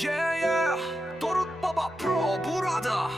Yeah yeah Doruk Baba Pro burada.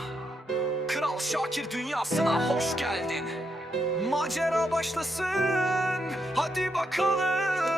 Kral Şakir dünyasına hoş geldin. Macera başlasın. Hadi bakalım.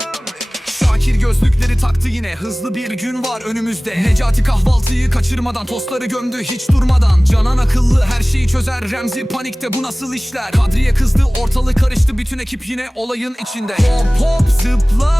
Şakir gözlükleri taktı yine. Hızlı bir gün var önümüzde. Necati kahvaltıyı kaçırmadan Tostları gömdü hiç durmadan. Canan akıllı her şeyi çözer. Remzi panikte bu nasıl işler? Kadriye kızdı ortalık karıştı. Bütün ekip yine olayın içinde. Hop hop zıpla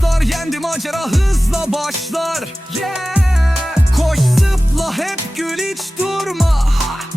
Tostlar yendi macera hızla başlar. Yeah. Koş zıpla hep gül hiç durma.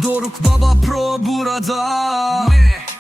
Doruk Baba Pro burada.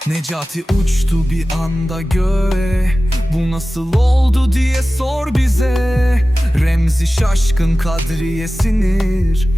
Necati uçtu bir anda göğe. Bu nasıl oldu diye sor bize. Remzi şaşkın Kadriye sinir.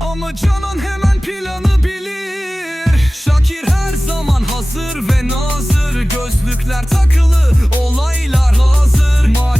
Ama Canan hemen planı bilir. Şakir her zaman hazır ve nazır. Gözlükler takılı olaylar hazır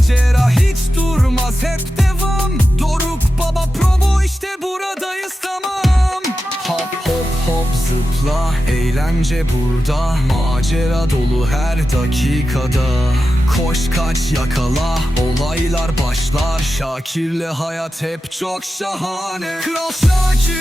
Macera hiç durmaz hep devam. Doruk Baba Probo işte buradayız tamam. Hop hop hop zıpla eğlence burada. Macera dolu her dakikada. Koş kaç yakala olaylar başlar. Şakir'le hayat hep çok şahane. Kral Şakir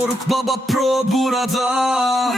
Doruk Baba Pro burada.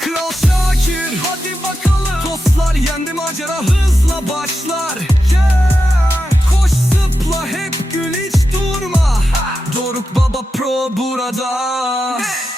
Kral Şakir. Hadi bakalım. Dostlar yendi macera hızla başlar. Yeah. Koş zıpla hep gül hiç durma. Doruk Baba Pro burada. Şakir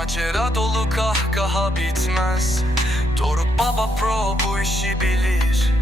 Macera dolu kahkaha bitmez. Doruk Baba Pro bu işi bilir.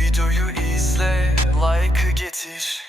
Videoyu izle, like'ı getir.